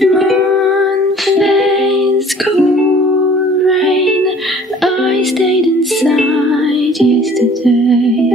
Moon phase, cold rain. I stayed inside yesterday.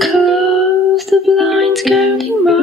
Close the blinds, counting miles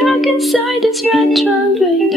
dark inside this retrograde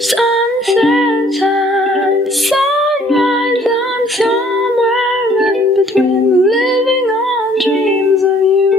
sunset and sunrise. I'm somewhere in between, living on dreams of you,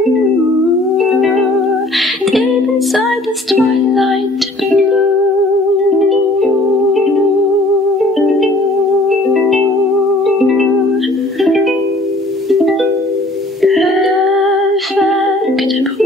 deep inside this twilight blue. Perfect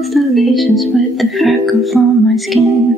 constellations with the freckles on my skin.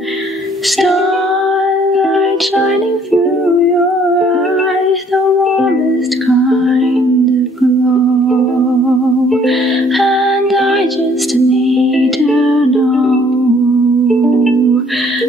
Starlight shining through your eyes, the warmest kind of glow. And I just need to know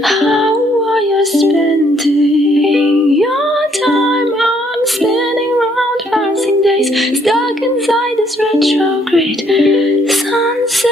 how are you spending your time? I'm spinning round, passing days, stuck inside this retrograde sunset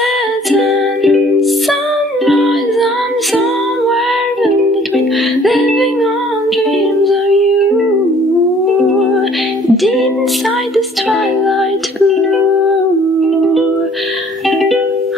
deep inside this twilight blue.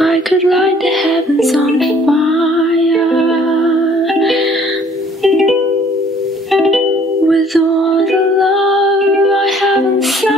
I could light the heavens on fire with all the love I have inside.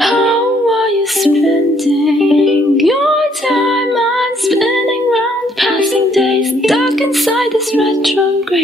How are you spending your time? I'm spinning round, passing days, dark inside this retrograde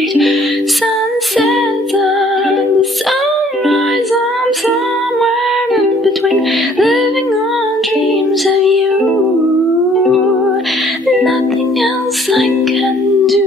I can do.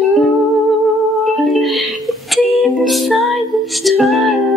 Deep inside this twilight.